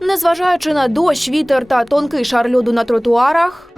Незважаючи на дощ, вітер та тонкий шар льоду на тротуарах.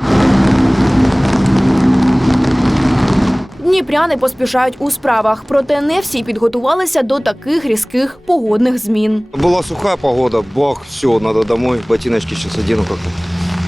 Дніпряни поспішають у справах, проте не всі підготувалися до таких різких погодних змін. Была сухая погода, бах, все, надо домой, ботиночки сейчас одену как-то.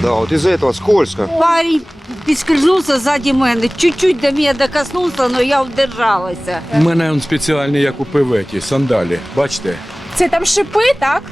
Да, вот из-за этого скользко. Парень підскользнувся ззаді мене, чуть-чуть до мене докоснувся, але я вдержалася. У мене он спеціальний, як у певеті, сандалі. Бачите? Це там шипи, так?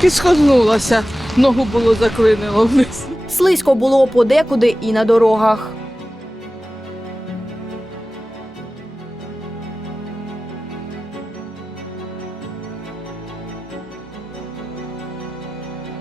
Підсхознулася, ногу було заклинило вниз. Слизько було подекуди і на дорогах.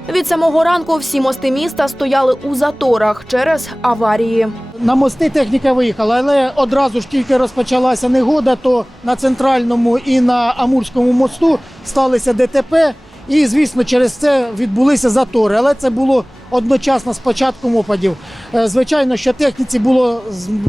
Від самого ранку всі мости міста стояли у заторах через аварії. На мости техніка виїхала, але одразу ж тільки розпочалася негода, то на центральному і на Амурському мосту сталися ДТП. І, звісно, через це відбулися затори. Але це було одночасно з початком опадів. Е, Звичайно, що техніці було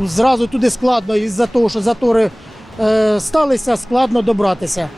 зразу туди складно із-за того, що затори е, сталися, складно добратися.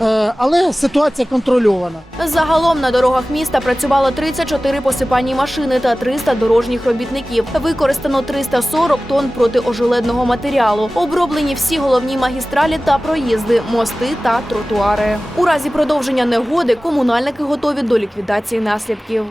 Е, Але ситуація контрольована. Загалом на дорогах міста працювало 34 посипальні машини та 300 дорожніх робітників. Використано 340 тонн протиожеледного матеріалу. Оброблені всі головні магістралі та проїзди, мости та тротуари. У разі продовження негоди комунальники готові до ліквідації наслідків.